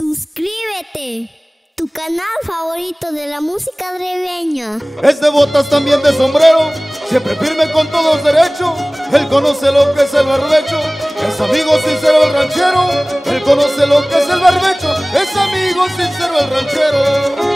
Suscríbete, tu canal favorito de la música dreveña. Es de botas también de sombrero, siempre firme con todos derechos. Él conoce lo que es el barbecho, es amigo sincero el ranchero. Él conoce lo que es el barbecho, es amigo sincero el ranchero.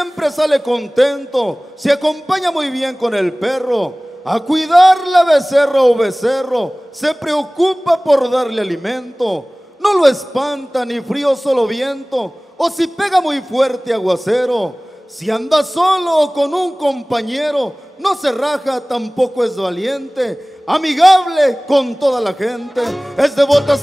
Siempre sale contento, se acompaña muy bien con el perro. A cuidarla becerro o becerro, se preocupa por darle alimento. No lo espanta ni frío solo viento, o si pega muy fuerte aguacero. Si anda solo o con un compañero, no se raja, tampoco es valiente. Amigable con toda la gente, es de botas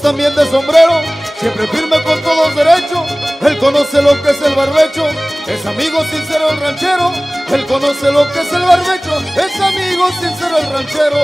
también de sombrero, siempre firme con todos derechos. Él conoce lo que es el barbecho, es amigo sincero el ranchero. Él conoce lo que es el barbecho, es amigo sincero el ranchero.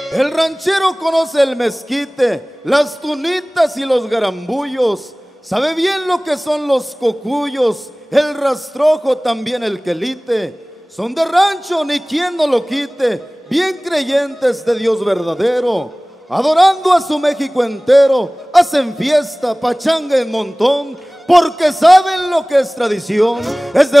El ranchero conoce el mezquite, las tunitas y los garambullos. Sabe bien lo que son los cocuyos, el rastrojo, también el quelite. Son de rancho, ni quien no lo quite. Bien creyentes de Dios verdadero. Adorando a su México entero. Hacen fiesta, pachanga en montón. Porque saben lo que es tradición. Es de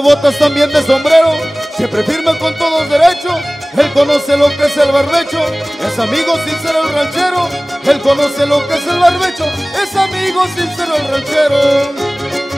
botas también de sombrero. Siempre firme con todos derechos. Él conoce lo que es el barbecho. Es amigo sincero el ranchero. Él conoce lo que es el barbecho. Es amigo sincero el ranchero.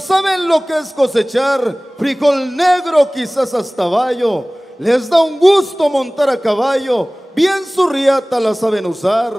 Saben lo que es cosechar frijol negro, quizás hasta caballo. Les da un gusto montar a caballo, bien su riata la saben usar.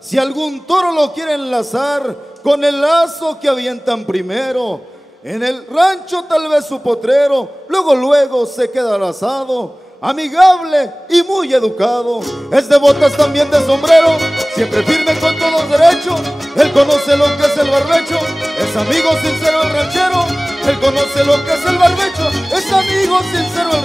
Si algún toro lo quiere enlazar con el lazo que avientan primero, en el rancho tal vez su potrero, luego luego se queda lazado amigable y muy educado. Es de botas también de sombrero, siempre firme con todos derechos. Él conoce lo que es el barbecho, es amigo sincero el ranchero. Él conoce lo que es el barbecho, es amigo sincero el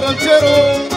ranchero.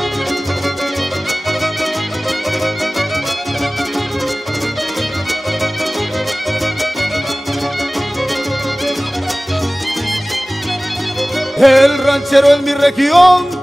El ranchero en mi región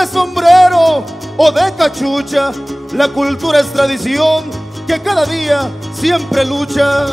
de sombrero o de cachucha. La cultura es tradición que cada día siempre lucha.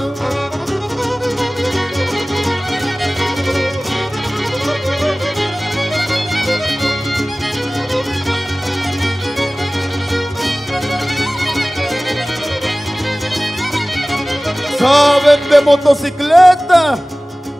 Saben de motocicleta,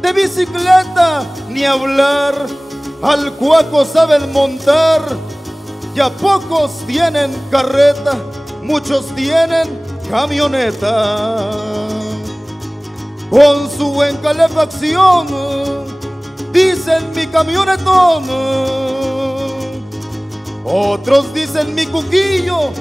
de bicicleta, ni hablar al cuaco saben montar, ya pocos tienen carreta, muchos tienen camioneta. Con su buen calefacción, dicen mi camionetón. Otros dicen mi cuquillo,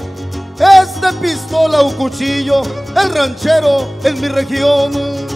es de pistola o cuchillo, el ranchero en mi región.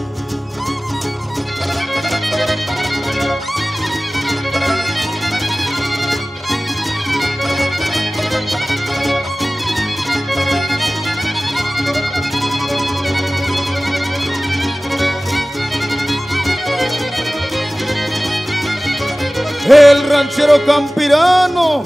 Ranchero campirano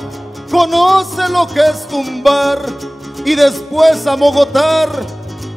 conoce lo que es tumbar y después amogotar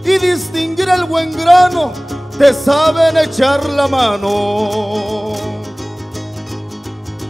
y distinguir el buen grano, te saben echar la mano.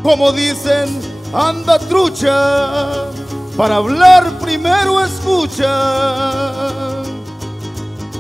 Como dicen, anda trucha, para hablar primero escucha.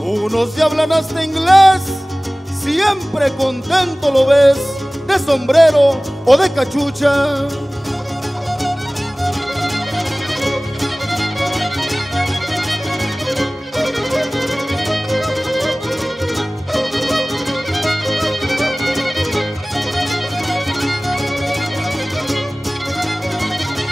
Unos ya hablan hasta inglés, siempre contento lo ves de sombrero o de cachucha.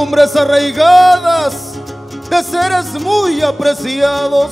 Costumbres arraigadas, de seres muy apreciados.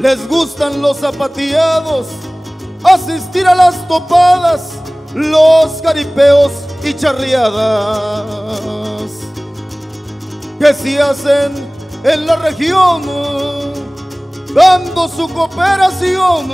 Les gustan los zapateados, asistir a las topadas, los caripeos y charreadas que se hacen en la región, dando su cooperación.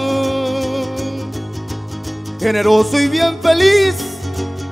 Generoso y bien feliz,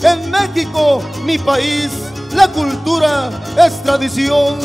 en México, mi país, la cultura es tradición.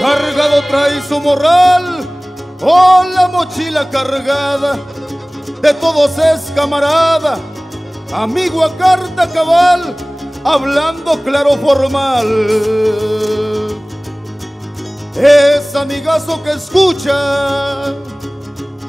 Cargado trae su morral, o la mochila cargada, de todos es camarada, amigo a carta cabal, hablando claro formal. Es amigazo que escucha,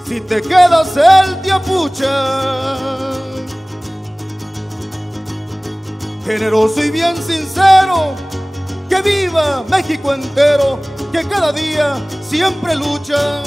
si te quedas él te apucha. Generoso y bien sincero, que viva México entero, que cada día siempre lucha.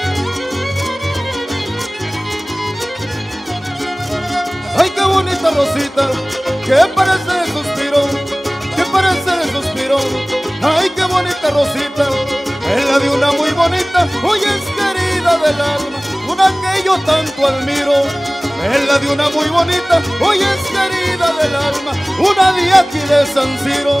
hoy es querida del alma, una de aquí de San Ciro.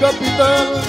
Capital.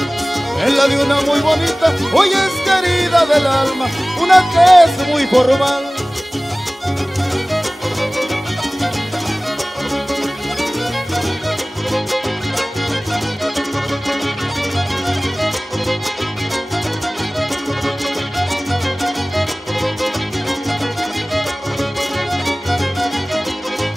Es la de una muy bonita, hoy es querida del alma, una que es muy formal.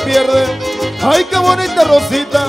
Pierde. Ay, qué bonita Rosita,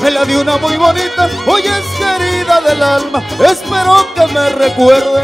me la dio una muy bonita, hoy es querida del alma, espero que me recuerde.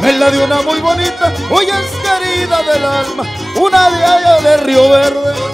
Me la dio una muy bonita, hoy es querida del alma, una de de Río Verde.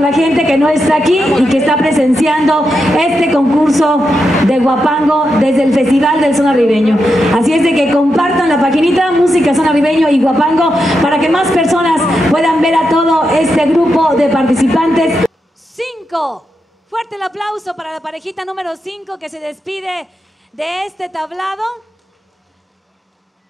La gente que no está aquí y que está presenciando este concurso de Guapango desde el Festival del Zona Ribeño. Así es de que compartan la paginita Música Zona Ribeño y Guapango para que más personas puedan ver a todo este grupo de participantes. Cinco. Fuerte el aplauso para la parejita número 5 que se despide de este tablado.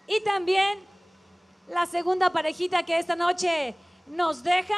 Y también la segunda parejita que esta noche nos deja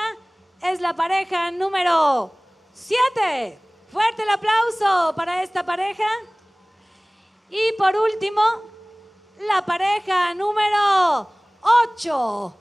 es la pareja número 7. Fuerte el aplauso para esta pareja. Y por último, la pareja número 8.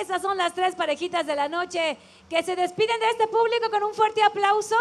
Esas son las tres parejitas de la noche que se despiden de este público con un fuerte aplauso.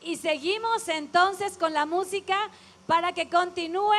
Y seguimos entonces con la música para que continúe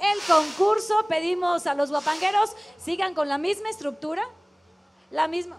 el concurso. Pedimos a los guapangueros sigan con la misma estructura, la misma.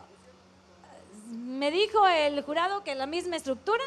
Me dijo el jurado que la misma estructura.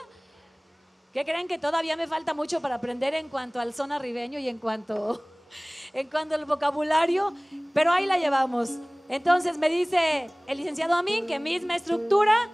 ¿Qué creen que todavía me falta mucho para aprender en cuanto al zona ribeño y en cuanto, en cuanto al vocabulario? Pero ahí la llevamos. Entonces me dice el licenciado Amin que misma estructura.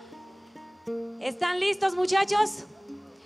¿Están listos muchachos?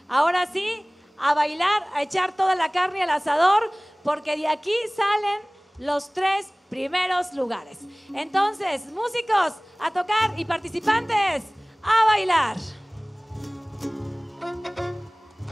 Ahora sí, a bailar, a echar toda la carne al asador, porque de aquí salen los tres primeros lugares. Entonces, músicos, a tocar y participantes, a bailar.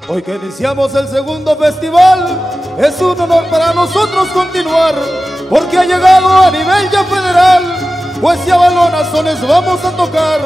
Hoy que iniciamos el segundo festival, es un honor para nosotros continuar, porque ha llegado a nivel ya federal, pues ya balonazones vamos a tocar.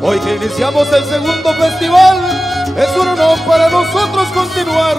Hoy que iniciamos el segundo festival, es un honor para nosotros continuar,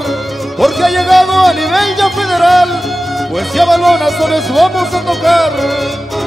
porque ha llegado a nivel ya federal, pues ya balonazones vamos a tocar.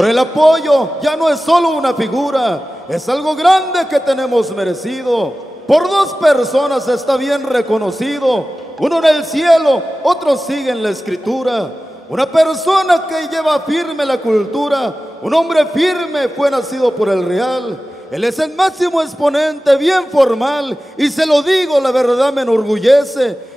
Por el apoyo ya no es solo una figura, es algo grande que tenemos merecido. Por dos personas está bien reconocido uno en el cielo, otro sigue en la escritura. Una persona que lleva firme la cultura, un hombre firme fue nacido por el real. Él es el máximo exponente, bien formal, y se lo digo, la verdad me enorgullece.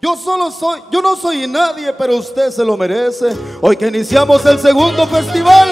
Yo solo soy, yo no soy nadie, pero usted se lo merece. Hoy que iniciamos el segundo festival,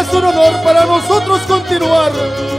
es un honor para nosotros continuar,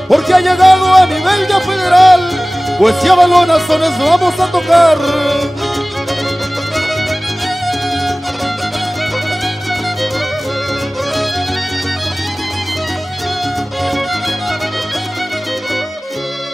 porque ha llegado a nivel ya federal pues ya balonazones vamos a tocar.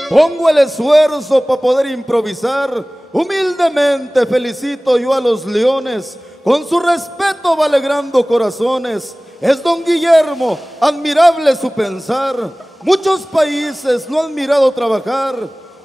Pongo el esfuerzo para poder improvisar. Humildemente felicito yo a los leones. Con su respeto va alegrando corazones. Es don Guillermo, admirable su pensar. Muchos países lo han mirado trabajar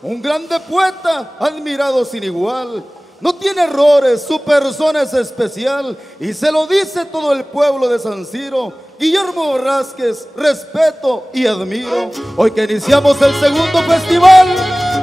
un grande poeta admirado sin igual. No tiene errores, su persona es especial y se lo dice todo el pueblo de San Ciro. Guillermo Borrasquez, respeto y admiro. Hoy que iniciamos el segundo festival,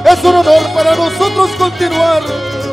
es un honor para nosotros continuar,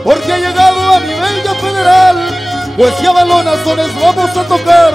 porque ha llegado a nivel ya federal, pues ya balonazones vamos a tocar.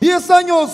Diez años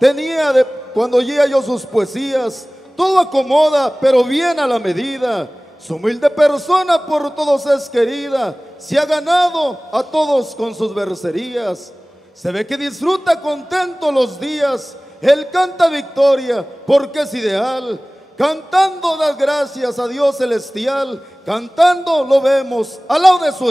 tenía de cuando yo sus poesías. Todo acomoda, pero bien a la medida. Su humilde persona por todos es querida. Se ha ganado a todos con sus verserías. Se ve que disfruta contento los días. Él canta victoria porque es ideal. Cantando da gracias a Dios celestial. Cantando lo vemos al lado de su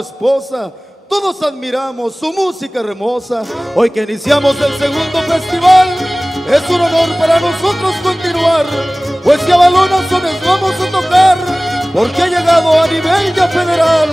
esposa. Todos admiramos su música hermosa. Hoy que iniciamos el segundo festival, es un honor para nosotros continuar, pues que a balonazones vamos a tocar, porque ha llegado a nivel ya federal.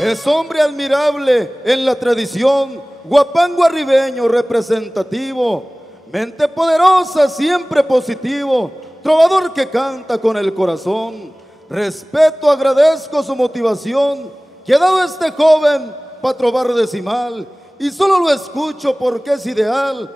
Es hombre admirable en la tradición Guapango arribeño representativo, mente poderosa, siempre positivo, trovador que canta con el corazón. Respeto, agradezco su motivación que ha dado este joven para trobar decimal y solo lo escucho porque es ideal.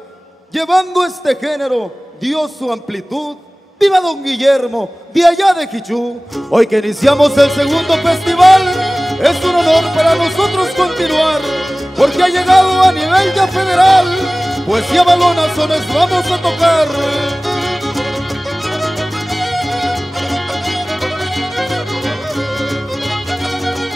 llevando este género, dio su amplitud. Viva Don Guillermo, de allá de Quichú. Hoy que iniciamos el segundo festival, es un honor para nosotros continuar, porque ha llegado a nivel ya federal. Poesía balonazones vamos a tocar.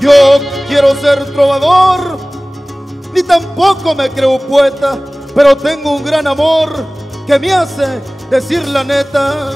Yo quiero ser trovador, ni tampoco me creo poeta, pero tengo un gran amor que me hace decir la neta.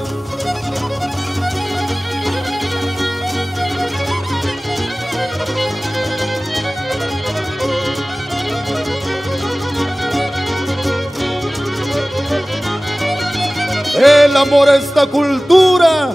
El amor a esta cultura,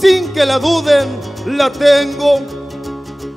sin que la duden, la tengo.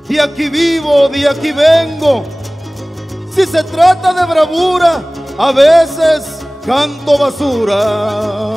De aquí vivo, de aquí vengo. Si se trata de bravura, a veces canto basura.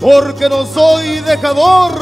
Porque no soy dejador,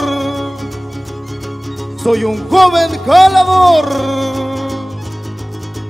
soy un joven jalador.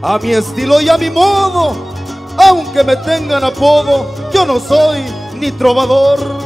A mi estilo y a mi modo, aunque me tengan apodo, yo no soy ni trovador.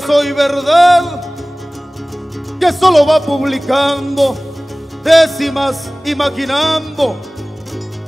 Soy verdad que solo va publicando décimas imaginando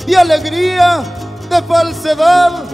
de alegría, de falsedad,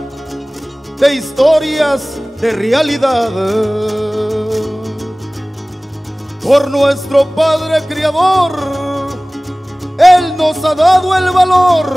de historias de realidad. Por nuestro Padre Criador, Él nos ha dado el valor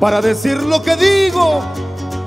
para decir lo que digo.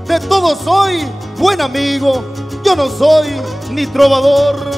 De todo soy buen amigo, yo no soy ni trovador.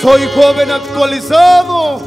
Soy joven actualizado,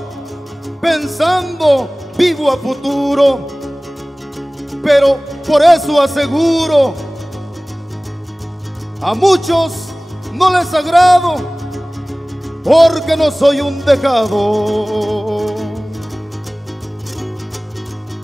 pensando, vivo a futuro, pero por eso aseguro, a muchos no les agrado, porque no soy un dejado.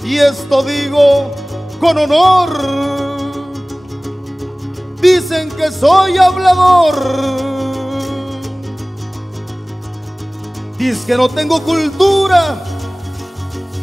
Y esto digo con honor, dicen que soy hablador. Dice que no tengo cultura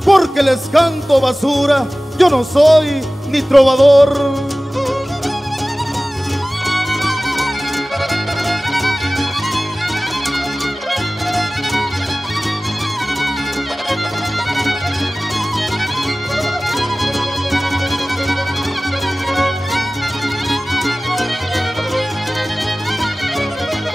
porque les canto basura. Yo no soy ni trovador.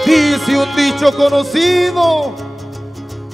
Dice un dicho conocido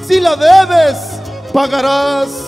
si la debes, pagarás.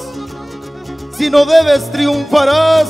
Si no debes, triunfarás.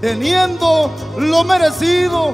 Teniendo lo merecido,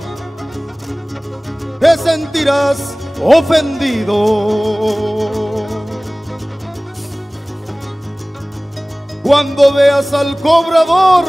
te sentirás ofendido. Cuando veas al cobrador,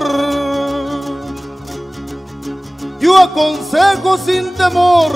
yo aconsejo sin temor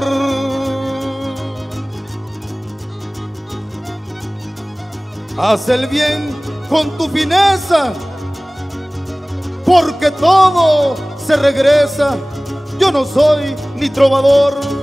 Haz el bien con tu fineza, porque todo se regresa. Yo no soy ni trovador.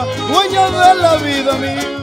Alma, dueña de la vida mía.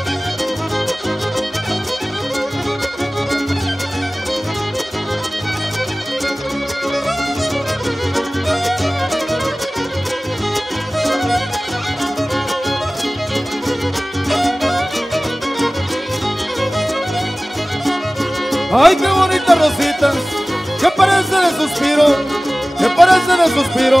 Suspiro.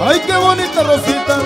Ay, qué bonita Rosita,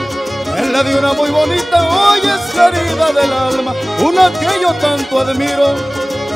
es la de una muy bonita, hoy es querida del alma, una que yo tanto admiro.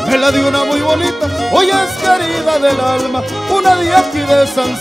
Es la de una muy bonita, hoy es querida del alma, una de aquí de San.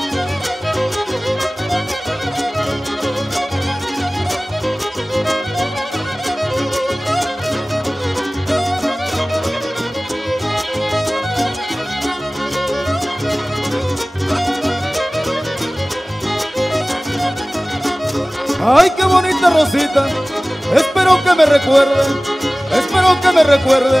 Espero que me recuerde.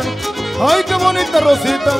Ay, qué bonita Rosita,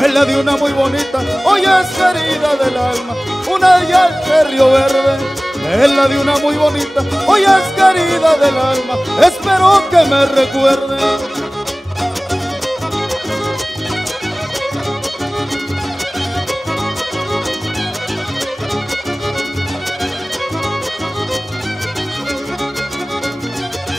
es la de una muy bonita, hoy es querida del alma, una ya de Río Verde. Es la de una muy bonita, hoy es querida del alma, espero que me recuerde.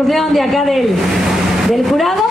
Acordeón de acá del, del jurado.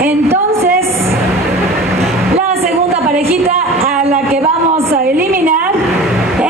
Entonces, la segunda parejita a la que vamos a eliminar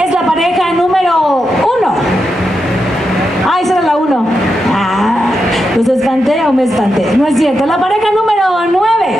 es la pareja número uno. Ah, esa era la uno. Ah, ¿los espanté o me espanté? No es cierto. La pareja número nueve.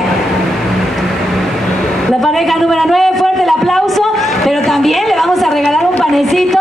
La pareja número nueve, fuerte el aplauso. Pero también le vamos a regalar un panecito.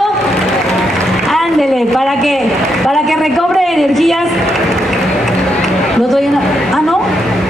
Ándele, para que, para que recobre energías. No doy una- Ah, no.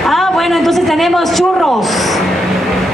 Ah, bueno, entonces tenemos churros.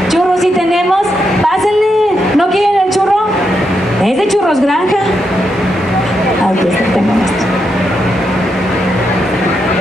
Churros sí tenemos. Pásenle. ¿No quieren el churro? Es de churros granja. Aquí está, tengo esto.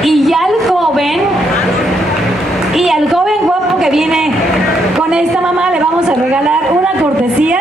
Y ya el joven, y al joven guapo viene con esta mamá le vamos a regalar una cortesía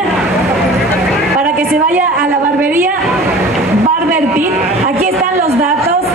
para que se vaya a la barbería Barber Pit. Aquí están los datos.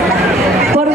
Por...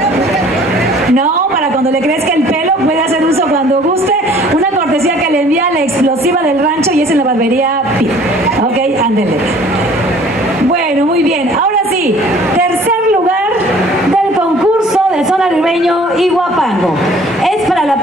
No, para cuando le crezca el pelo puede hacer uso cuando guste. Una cortesía que le envía la explosiva del rancho y es en la barbería Pit. Ok, ándele. Bueno, muy bien. Ahora sí, tercer lugar del concurso de Zona Ribeño y Guapango. Es para la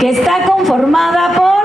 que está conformada por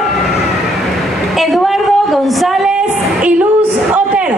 Eduardo González y Luz Otero.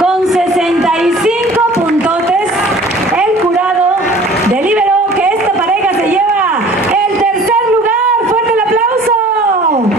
Con 65 puntotes, el jurado deliberó que esta pareja se lleva el tercer lugar. ¡Fuerte el aplauso!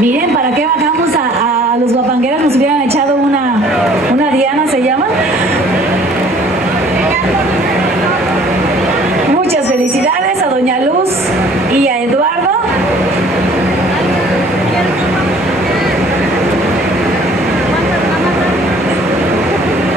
Miren, ¿para qué bajamos a, a los guapangueros? Nos hubieran echado una, una Diana, ¿se llama? Muchas felicidades a Doña Luz y a Eduardo.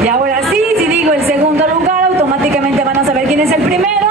Y ahora sí, si digo el segundo lugar, automáticamente van a saber quién es el primero.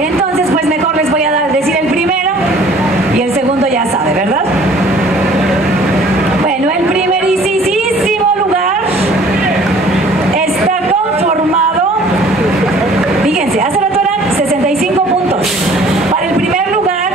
Entonces, pues mejor les voy a dar- decir el primero y el segundo ya sabe, ¿verdad? Bueno, el primerísimo lugar está conformado, fíjense, hace rato eran 65 puntos. Para el primer lugar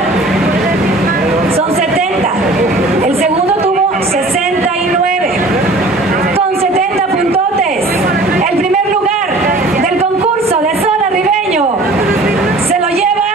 son 70. El segundo tuvo 69. Con 70 puntotes. El primer lugar del concurso de Zona Ribeño se lo lleva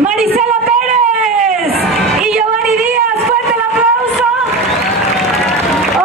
Marisela Pérez y Giovanni Díaz. ¡Fuerte el aplauso!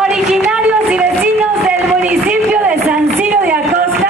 Originarios y vecinos del municipio de San Ciro de Acosta,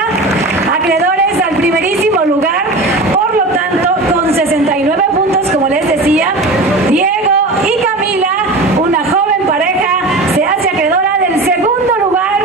acreedores al lugar, por lo tanto, con 69 puntos, como les decía, Diego y Camila, una joven pareja, se hace acreedora del segundo lugar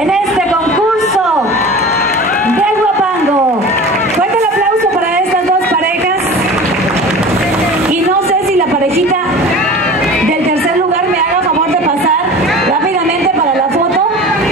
en este concurso del Guapango. Fuerte el aplauso para estas dos parejas. Y no sé si la parejita del tercer lugar me haga favor de pasar rápidamente para la foto,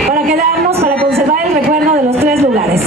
para quedarnos, para conservar el recuerdo de los tres lugares.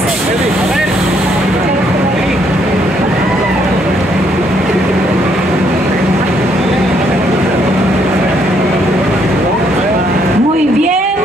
Muy bien,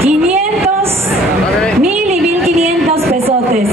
500, 1000 y 1500 pesotes.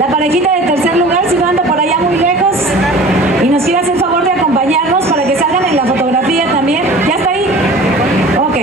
La parejita de tercer lugar, si no anda por allá muy lejos y nos quiere hacer favor de acompañarnos para que salgan en la fotografía también. ¿Ya está ahí? Ok.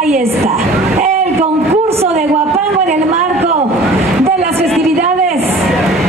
Ahí está. El concurso de Guapango en el marco de las festividades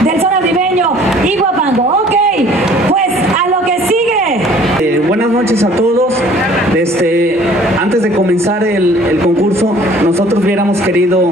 del Zona Ribeño y Guapango. Ok, pues a lo que sigue. Eh, buenas noches a todos. Este, antes de el concurso, nosotros hubiéramos querido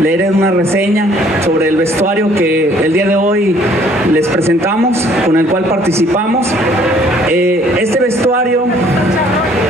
leer una reseña sobre el vestuario que el día de hoy les presentamos, con el cual participamos. Eh, este vestuario,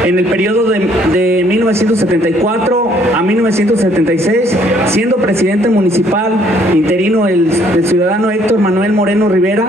en el periodo de, de 1974 a 1976, siendo presidente municipal interino el, el ciudadano Héctor Manuel Moreno Rivera,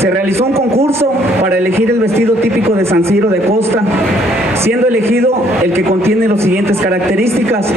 se realizó un concurso para elegir el vestido típico de San Ciro de Costa, siendo elegido el que contiene las siguientes características,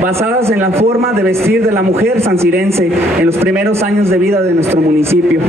basadas en la forma de vestir de la mujer sancirense en los primeros años de vida de nuestro municipio.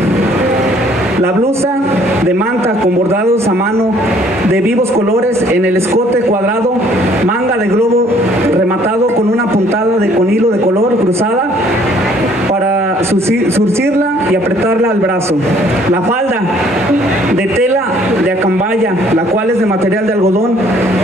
La blusa de manta con bordados a mano de vivos colores en el escote cuadrado, manga de globo rematado con una puntada de con hilo de color cruzada para surci- surcirla y apretarla al brazo. La falda de tela de acambaya, la cual es de material de algodón,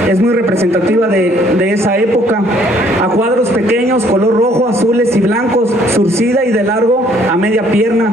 es muy representativa de, de esa época. A cuadros pequeños, color rojo, azules y blancos, surcida y de largo a media pierna.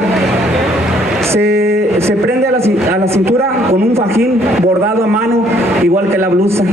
Se, se prende a la, a la cintura con un fajín bordado a mano, igual que la blusa.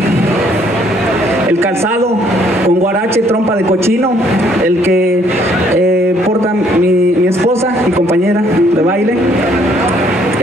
El calzado con guarache, trompa de cochino, el que eh, porta mi, mi esposa y compañera de baile.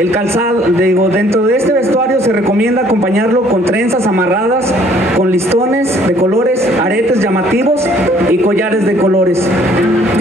El calzado, digo, dentro de este vestuario se recomienda acompañarlo con trenzas amarradas, con listones de colores, aretes llamativos y collares de colores.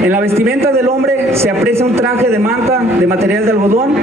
En la vestimenta del hombre se aprecia un traje de manta de material de algodón,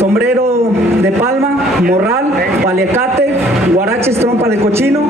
sombrero de palma, morral, paliacate, guaraches, trompa de cochino,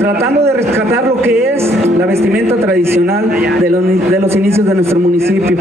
tratando de rescatar lo que vestimenta tradicional de los, de los inicios de nuestro municipio.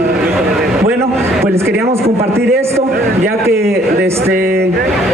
Bueno, pues les queríamos compartir esto, ya que este,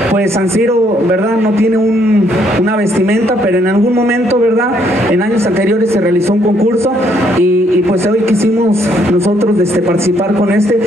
pues San Ciro, ¿verdad? No tiene un, una vestimenta, pero en algún momento, ¿verdad? En años anteriores se realizó un concurso y, y pues hoy quisimos nosotros este, participar con este,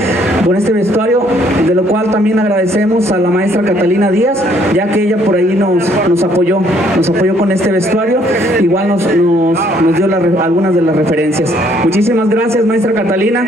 con este vestuario, de lo cual también agradecemos a la maestra Catalina Díaz, ya que ella por ahí nos, nos apoyó, nos apoyó con este vestuario, igual nos, nos, nos dio la, algunas de las referencias. Muchísimas gracias, maestra Catalina.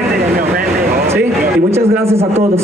Sí, y muchas gracias a todos.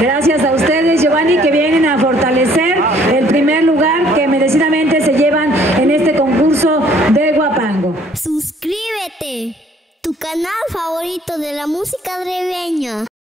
Gracias a ustedes, Giovanni, que vienen a fortalecer el primer lugar que merecidamente se llevan en este concurso de Guapango. Suscríbete, tu canal favorito de la música dreveña.